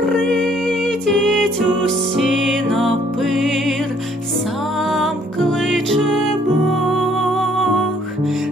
Прийдіть усі на пир, сам кличе Бог,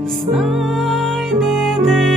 знайдете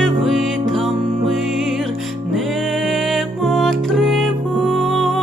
ви там мир, нема тривог,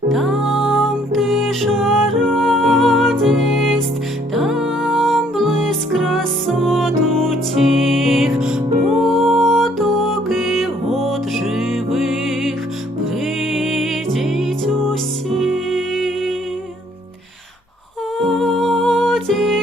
там тиша радість, там блиск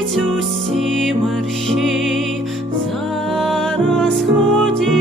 Ходіть усі мерщій, зараз ходіть,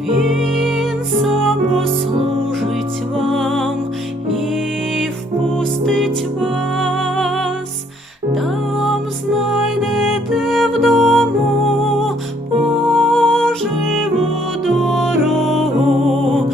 він сам послужить вам і впустить вас, там знайдете вдому поживу дорогу,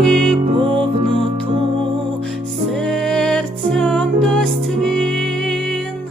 любові повноту. Серцям дасть він,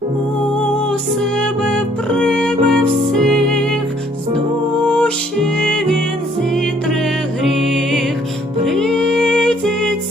у себе прийме всіх, з душі він зітре гріх, прийдіть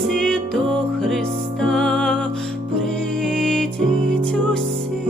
до Христа, прийдіть усі.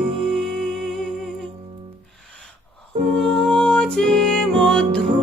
Ходімо, друзі,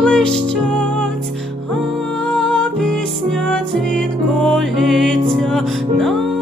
блищать, а пісня дзвінко лється на